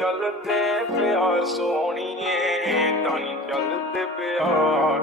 ਚੱਲਦੇ ਪਿਆਰ ਸੋਹਣੀਏ, ਤਾਂ ਨਹੀਂ ਚੱਲਦੇ ਪਿਆਰ।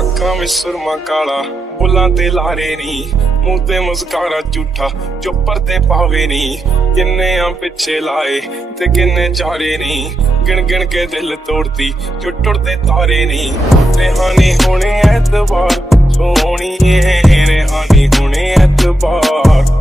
ਅੱਖਾਂ ਵਿੱਚ ਸੁਰਮਾ ਕਾਲਾ ਬੁੱਲਾਂ ਤੇ ਲਾਰੇ ਨਹੀਂ ਮੂੰਹ ਤੇ ਮੁਸਕਾਰਾ ਝੂਠਾ ਜੋ ਪਰਦੇ ਪਾਵੇ ਨਹੀਂ ਕਿੰਨੇ ਆ ਪਿੱਛੇ ਲਾਏ ਤੇ ਕਿੰਨੇ ਚਾਰੇ ਨਹੀਂ ਗਿਣ ਗਿਣ ਕੇ ਦਿਲ ਤੋੜਦੀ ਜੋ ਟੁੱਟਦੇ ਤਾਰੇ ਨਹੀਂ ਰਹਿਾਨੀ ਹੋਣੇ ਐਤਵਾਰ, ਸੋਹਣੀਏ ਰਹਿਾਨੀ ਹੋਣੇ ਐਤਵਾਰ।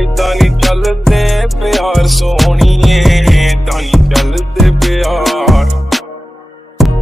ਐਦਾਂ ਨਹੀਂ ਚੱਲਦੇ ਪਿਆਰ ਸੋਹਣੀਏ ਤਾਂ ਨਹੀਂ ਚੱਲਦੇ ਪਿਆਰ।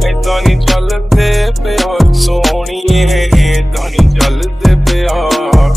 ਐਦਾਂ ਨਹੀਂ ਚੱਲਦੇ ਪਿਆਰ ਸੋਹਣੀਏ ਤਾਂ ਨਹੀਂ ਚੱਲਦੇ ਪਿਆਰ।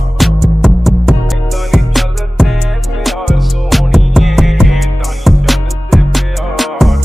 ਚੱਲਦੇ ਪਿਆਰ ਸੋਹਣੀਏ ਤਾਂ ਚੱਲਦੇ ਪਿਆਰ।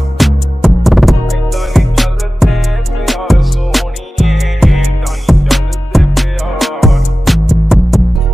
ਐਦਾਂ ਨਹੀਂ ਚੱਲਦੇ ਪਿਆਰ ਸੋਹਣੀਏ ਤਾਂ ਨਹੀਂ ਪਿਆਰ।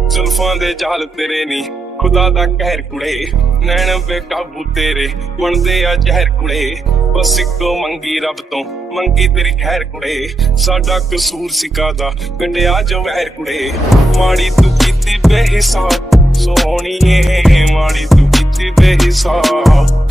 ਜ਼ੁਲਫਾਂ ਦੇ ਜਾਲ ਤੇਰੇ ਨਹੀਂ ਖੁਦਾ ਦਾ ਕਹਿਰ ਕੁੜੇ, ਨੈਣ ਬੇਕਾਬੂ ਤੇਰੇ, ਬਣਦੇ ਆ ਜ਼ਹਿਰ ਕੁੜੇ। ਬਸ ਇੱਕੋ ਮੰਗੀ ਰੱਬ ਤੋਂ, ਮੰਗੀ ਤੇਰੀ ਖੈਰ ਕੁੜੇ। ਸਾਡਾ ਕਸੂਰ ਸਿਕਾਦਾ ਗੰਡਿਆ ਜਵਹਿਰ ਕੁੜੇ। ਮਾੜੀ ਤੂੰ ਕੀਤੀ ਬੇਹਿਸਾਬ ਸੋਹਣੀਏ ਮਾੜੀ ਤੂੰ ਕੀਤੀ ਬੇਹਿਸਾਬ।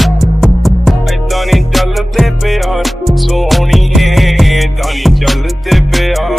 ਐਦਾਂ ਨਹੀਂ ਚੱਲਦੇ ਪਿਆਰ ਸੋਹਣੀਏ ਐਦਾਂ ਨਹੀਂ ਚੱਲਦੇ ਪਿਆਰ।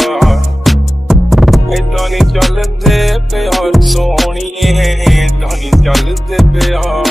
ਐਦਾਂ ਨਹੀਂ ਚੱਲਦੇ ਪਿਆਰ ਸੋਹਣੀਏ ਐਦਾਂ ਨਹੀਂ ਚੱਲਦੇ ਪਿਆਰ।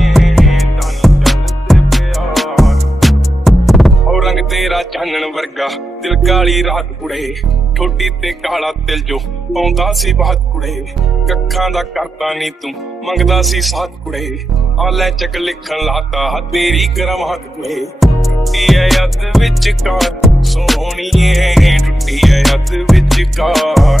ਚਾਨਣ ਵਰਗਾ ਦਿਲ ਕਾਲੀ ਰਾਤ ਕੁੜੇ। ਠੋਡੀ ਤੇ ਕਾਲਾ ਤਿਲ ਜੋ ਪਾਉਂਦਾ ਸੀ ਬਾਤ ਕੁੜੇ। ਕੱਖਾਂ ਦਾ ਕਰਤਾ ਨਹੀਂ ਤੂੰ, ਮੰਗਦਾ ਸੀ ਸਾਥ ਕੁੜੇ। ਆ ਲੈ ਚੱਕ ਲਿਖਣ ਲਾਤਾ, ਤੇਰੀ ਕਰਮਾਤ ਕੁੜੇ। ਟੁੱਟੀ ਐ ਯੱਦ ਵਿੱਚ ਕਾਰ, ਸੋਹਣੀਏ ਟੁੱਟੀ ਐ ਯੱਦ ਵਿੱਚ ਕਾਰ।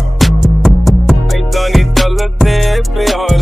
ਐਦਾਂ ਨਹੀਂ ਚੱਲਦੇ ਪਿਆਰ।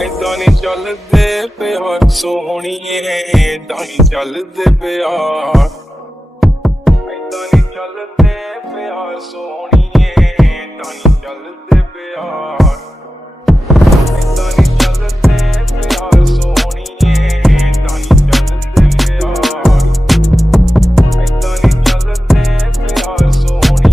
ਐਦਾਂ ਨਹੀਂ ਚੱਲਦੇ ਪਿਆਰ ਸੋਹਣੀਏ ਐਦਾਂ ਨਹੀਂ ਚੱਲਦੇ ਪਿਆਰ ਐਦਾਂ ਨਹੀਂ ਚੱਲਦੇ ਪਿਆਰ ਸੋਹਣੀ